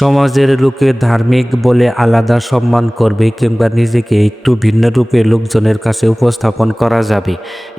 সমাজের লোকে ধার্মিক বলে আলাদা সম্মান করবে কিংবা নিজেকে একটু ভিন্ন রূপে লোকজনের কাছে উপস্থাপন করা যাবে।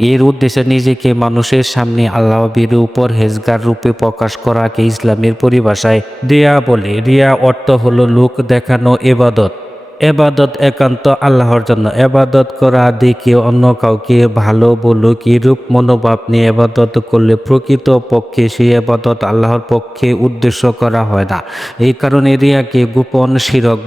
এর উদ্দেশ্যে নিজেকে মানুষের সামনে আল্লাহবীর উপর হেজগার রূপে প্রকাশ করাকে ইসলামের পরিভাষায় দেয়া বলে। রিয়া অর্থ হলো লোক দেখানো এবাদত। এবাদত একান্ত আল্লাহর জন্য। এবাদত করা দেখে অন্য কাউকে ভালো বলুক এরূপ মনোভাব নিয়ে এবাদত করলে প্রকৃত পক্ষে সেই এবাদত আল্লাহর পক্ষে উদ্দেশ্য করা হয় না। এই কারণে রিয়াকে গোপন শিরক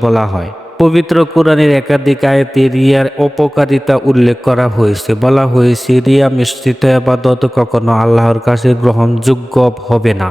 বলা হয়। পবিত্র কোরআনের একাধিক আয়াতে রিয়ার অপকারিতা উল্লেখ করা হয়েছে। বলা হয়েছে, রিয়া মিশ্রিত আবাদত কখনো আল্লাহর কাছে গ্রহণযোগ্য হবে না,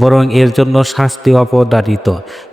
বরং এর জন্য শাস্তি অপদারিত।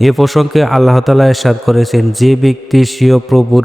এ প্রসঙ্গে আল্লাহ তালা এরশাদ করেছেন, যে ব্যক্তি স্বীয় প্রভুর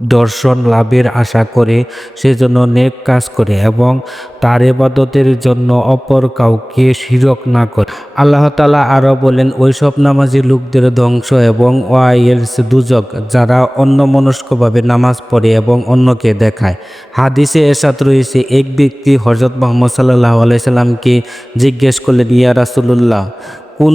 দর্শন লাভের আশা করে সেজন্য নেক কাজ করে এবং তার এবাদতের জন্য অপর কাউকে শিরক না করে। আল্লাহ তালা আরও বলেন, ওইসব নামাজি লোকদের ধ্বংস এবং ওয়াইয়ের দুজক যারা অন্য মনস্কভাবে নামাজ পড়ে এবং অন্যকে দেখায়। হাদিসে এসাত রয়েছে, এক ব্যক্তি হজরত মোহাম্মদ সাল্লাহ আলাইসাল্লামকে জিজ্ঞেস করলেন, ইয়া রাসুল্লাহ কোন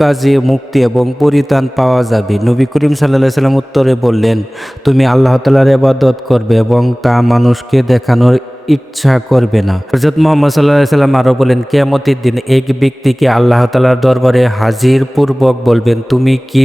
কাজে মুক্তি এবং পরিত্রাণ পাওয়া যাবে? নবী করিম সাল্লাহ সাল্লাম উত্তরে বললেন, তুমি আল্লাহ তালার এবাদত করবে এবং তা মানুষকে দেখানোর ইচ্ছা করবে না। হজরত মোহাম্মদ সাল্লাহ সাল্লাম আরও বলেন, কেয়ামতের দিন এক ব্যক্তিকে আল্লাহ তালার দরবারে হাজির পূর্বক বলবেন, তুমি কি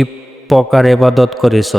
প্রকার এবাদত করেছ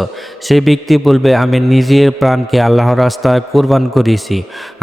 সেই ব্যক্তি বলবে, আমি নিজের প্রাণকে আল্লাহ রাস্তায় কোরবান করেছি।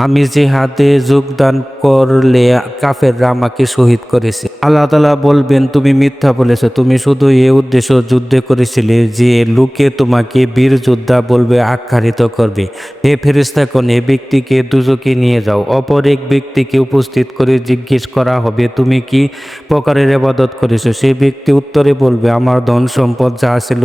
আমি যে হাতে যোগদান করলে কাফেররা আমাকে শহীদ করেছে। আল্লাহ তালা বলবেন, তুমি মিথ্যা বলেছ। তুমি শুধু এ উদ্দেশ্য যুদ্ধে করেছিলে যে লোকে তোমাকে বীর যোদ্ধা বলবে, আখ্যায়িত করবে। হে ফেরিস্তাকন এ ব্যক্তিকে দুজকে নিয়ে যাও। অপর এক ব্যক্তিকে উপস্থিত করে জিজ্ঞেস করা হবে, তুমি কি প্রকারের এবাদত করেছ? সেই ব্যক্তি উত্তরে বলবে, আমার ধন সম্পদ যা ছিল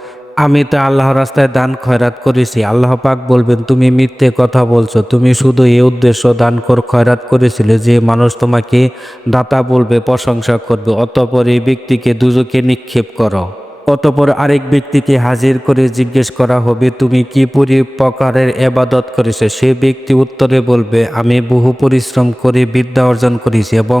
আমি তো আল্লাহ রাস্তায় দান খয়রাত করেছি। আল্লাহ পাক বলবেন, তুমি মিথ্যে কথা বলছো। তুমি শুধু এই উদ্দেশ্য দান কর, খয়রাত করেছিলে যে মানুষ তোমাকে দাতা বলবে, প্রশংসা করবে। অতপর এই ব্যক্তিকে দুজকে নিক্ষেপ করো। অতপর আরেক ব্যক্তিকে হাজির করে জিজ্ঞেস করা হবে, তুমি কি পরি প্রকারের এবাদত করেছ? সে ব্যক্তি উত্তরে বলবে, আমি বহু পরিশ্রম করে বিদ্যা অর্জন করেছি এবং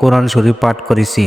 কোরআন শরীফ পাঠ করেছি।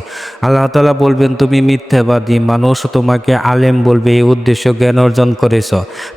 আল্লাহ তালা বলবেন, তুমি মিথ্যাবাদী মানুষ, তোমাকে আলেম বলবে, এই উদ্দেশ্য জ্ঞান অর্জন করেছ।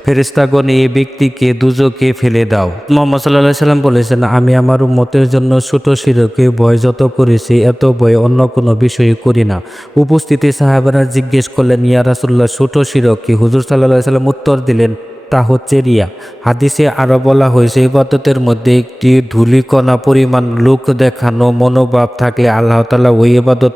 ফেরিস্তাগণ এই ব্যক্তিকে দুজকে ফেলে দাও। মোহাম্মদ সাল্লাহ সাল্লাম বলেছেন, আমি আমার মতের জন্য ছোট শিরকে ভয় যত করেছি, এত ভয় অন্য কোনো বিষয়ে করি না। উপস্থিতি সাহাবারা জিজ্ঞেস করলেন, ইয়া রাসুল্লাহ ছোট শিরক হুজুর সাল্লাহ সাল্লাম উত্তর দিলেন, তা হচ্ছে রিয়া। হাদিসে আরও বলা হয়েছে ইবাদতের মধ্যে একটি ধুলিকণা পরিমাণ লোক দেখানো মনোভাব থাকলে আল্লাহ তালা ওই ইবাদত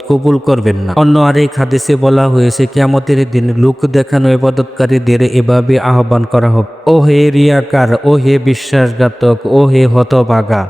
কবুল করবেন না। অন্য আরেক হাদিসে বলা হয়েছে কেমতের দিন লোক দেখানো ইবাদতকারীদের এভাবে আহ্বান করা হবে ও হে রিয়াকার ও হে বিশ্বাসঘাতক ও হে হতভাগা।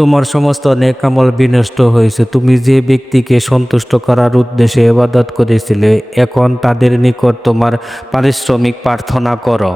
তোমার সমস্ত নেকামল বিনষ্ট হয়েছে। তুমি যে ব্যক্তিকে সন্তুষ্ট করার উদ্দেশ্যে এবাদত করেছিলে, এখন তাদের নিকট তোমার পারিশ্রমিক প্রার্থনা করো।